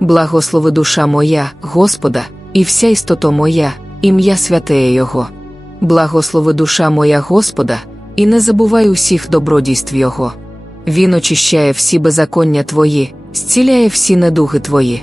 Благослови душа моя, Господа, і вся істота моя, ім'я святеє Його. Благослови душа моя Господа, і не забувай усіх добродійств Його. Він очищає всі беззаконня твої, зціляє всі недуги твої.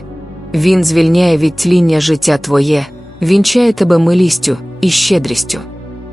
Він звільняє від тління життя твоє, вінчає тебе милістю і щедрістю.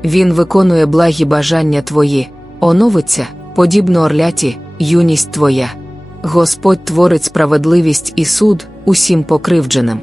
Він виконує благі бажання твої, оновиться, подібно орляті, юність твоя. Господь творить справедливість і суд усім покривдженим.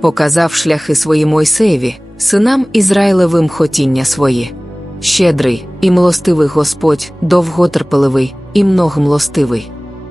Показав шляхи свої Мойсеєві, синам Ізраїлевим хотіння свої. Щедрий і милостивий Господь, довготерпеливий і многомлостивий.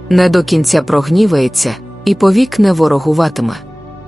Не до кінця прогнівається, і повік не ворогуватиме.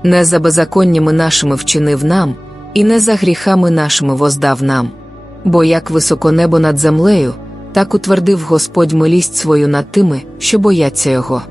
Не за беззаконнями нашими вчинив нам, і не за гріхами нашими воздав нам. Бо як високо небо над землею, так утвердив Господь милість свою над тими, що бояться Його.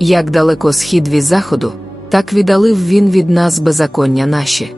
Як далеко схід від заходу, так віддалив Він від нас беззаконня наші.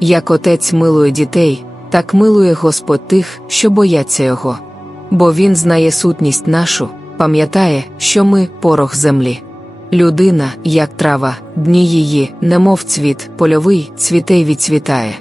Як отець милує дітей, так милує Господь тих, що бояться Його. Бо Він знає сутність нашу, пам'ятає, що ми порох землі. Людина, як трава, дні її, немов цвіт, польовий, цвіте й відцвітає.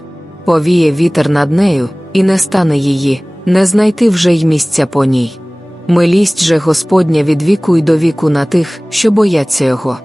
Повіє вітер над нею, і не стане її, не знайти вже й місця по ній. Милість же Господня від віку й до віку на тих, що бояться Його.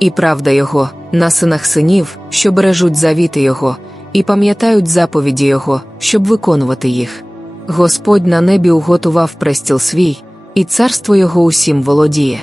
І правда Його, на синах синів, що бережуть завіти Його, і пам'ятають заповіді Його, щоб виконувати їх. Господь на небі уготував престіл свій, і царство Його усім володіє.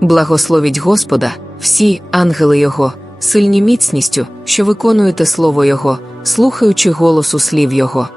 Благословіть Господа, всі ангели Його, сильні міцністю, що виконуєте слово Його, слухаючи голосу слів Його.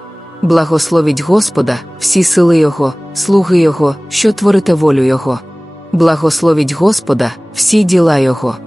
Благословіть Господа, всі сили Його, слуги Його, що творите волю Його. Благословіть Господа, всі діла Його.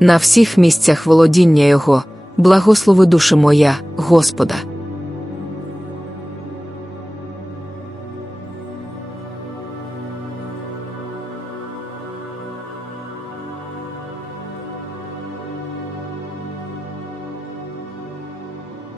На всіх місцях володіння Його, благослови душа моя, Господа.